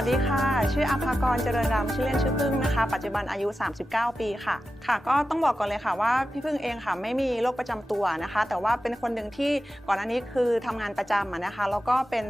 วัสดีค่ะ ชื่ออาภากรเจริญรำชื่อเล่นชื่อพึ่งนะคะ ปัจจุบันอายุ 39 ปีค่ะ ค่ะ ก็ต้องบอกก่อนเลยค่ะว่าพี่พึ่งเองค่ะไม่มีโรคประจำตัวนะคะ แต่ว่าเป็นคนหนึ่งที่ก่อนหน้านี้คือทำงานประจำนะคะ แล้วก็เป็น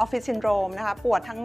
ออฟฟิศซินโดรมนะคะ ปวดทั้ง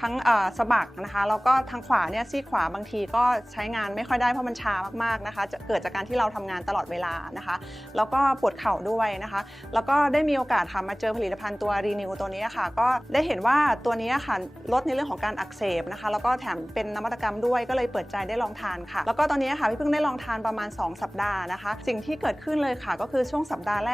ทั้งสะบักนะคะ แล้วก็ทางขวาเนี่ยซี่ขวาบางทีก็ใช้งานไม่ค่อยได้เพราะมันชามากๆนะคะ จะเกิดจากการที่เราทำงานตลอดเวลานะคะ แล้วก็ปวดเข่าด้วยนะคะ แล้วก็ได้มีโอกาสค่ะมาเจอผลิตภัณฑ์ตัวรีนิวตัวนี้ค่ะ ก็ได้เห็นว่าตัวนี้ค่ะลดในเรื่องของการอักเสบนะคะ แล้วก็แถมเป็นนวัตกรรมด้วยก็เลยเปิดใจได้ลองทานค่ะ แล้วก็ตอนนี้ค่ะพี่เพิ่งได้ลองทานประมาณ 2 สัปดาห์นะคะ สิ่งที่เกิดขึ้นเลยค่ะ ก็คือช่วงสัปดาห์แร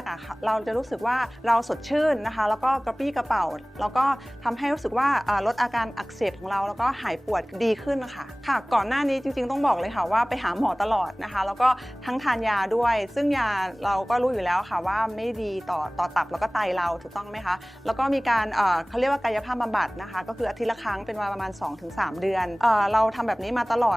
กอะค่ะเราจะรู้สึกว่าเราสดชื่นนะคะ แล้วก็กระปี้กระเป๋า แล้วก็ทำให้รู้สึกว่าลดอาการอักเสบของเราแล้วก็หายปวดดีขึ้นนะคะค่ะ ก่อนหน้านี้จริง ๆ ต้องบอกเลยค่ะว่าไปหาหมอตลอดนะคะ แล้วก็ทั้งทานยาด้วย ซึ่งยาเราก็รู้อยู่แล้วค่ะว่าไม่ดีต่อต่อตับแล้วก็ไตเราถูกต้องไหมคะแล้วก็มีการเขาเรียกว่ากายภาพบำบัดนะคะ ก็คืออาทิตย์ละครั้งเป็นเวลาประมาณ 2-3 เดือนเอ่อเราทำแบบนี้มาตลอ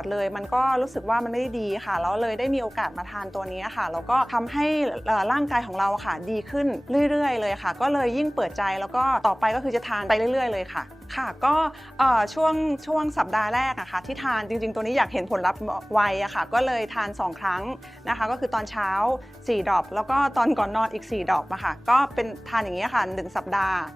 ดเลย มันก็รู้สึกว่ามันไม่ได้ดีค่ะแล้วเลยได้มีโอกาสมาทานตัวนี้ค่ะแล้วก็ทำให้เอ่อร่างกายของเราค่ะ ดีขึ้นเรื่อยๆ เลยค่ะ ก็เลยยิ่งเปิดใจแล้วก็ต่อไปก็คือจะทานไปเรื่อย ๆ เลยค่ะค่ะก็เอ่อช่วงช่วงสัปดาห์แรกอะค่ะที่ทานจริง ๆ ตัวนี้อยากเห็นผลลัพธ์ไวอะค่ะ ก็เลยทาน 2 ครั้งนะคะ ก็คือตอนเช้า 4 ดอปแล้วก็ตอนก่อนนอนอีก 4 ดอปอะค่ะ ก็เป็นทานอย่างนี้ค่ะ 1 สัปดาห์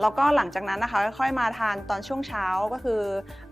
แล้วก็หลังจากนั้นนะคะค่อยมาทานตอนช่วงเช้าก็คือ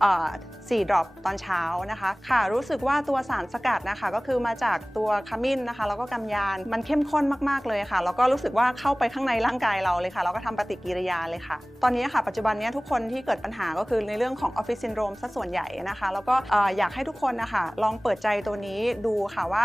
เอ่อ4ดรอปตอนเช้านะคะ ค่ะรู้สึกว่าตัวสารสกัดนะคะ ก็คือมาจากตัวขมิ้นนะคะ แล้วก็กำยานมันเข้มข้นมากๆเลยค่ะ แล้วก็รู้สึกว่าเข้าไปข้างในร่างกายเราเลยค่ะแล้วก็ทำปฏิกิริยาเลยค่ะ ตอนนี้ค่ะ ปัจจุบันนี้ทุกคนที่เกิดปัญหาก็คือในเรื่องของออฟฟิศซินโดรมซะส่วนใหญ่นะคะ แล้วก็อยากให้ทุกคนนะคะลองเปิดใจตัวนี้ดูค่ะว่า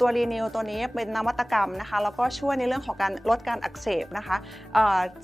ตัวรีนิวตัวนี้เป็นนวัตกรรมนะคะ แล้วก็ช่วยในเรื่องของการลดการอักเสบนะคะ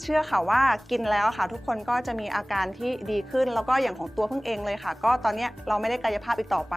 เชื่อค่ะว่ากินแล้วค่ะ ทุกคนก็จะมีอาการที่ดีขึ้น แล้วก็อย่างของตัวเพิ่งเองเลยค่ะ ก็ตอนนี้เราไม่ได้กายภาพอีกต่อไป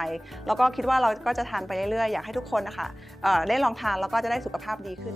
แล้วก็คิดว่าเราก็จะทานไปเรื่อยๆอยากให้ทุกคนนะคะได้ลองทานแล้วก็จะได้สุขภาพดีขึ้น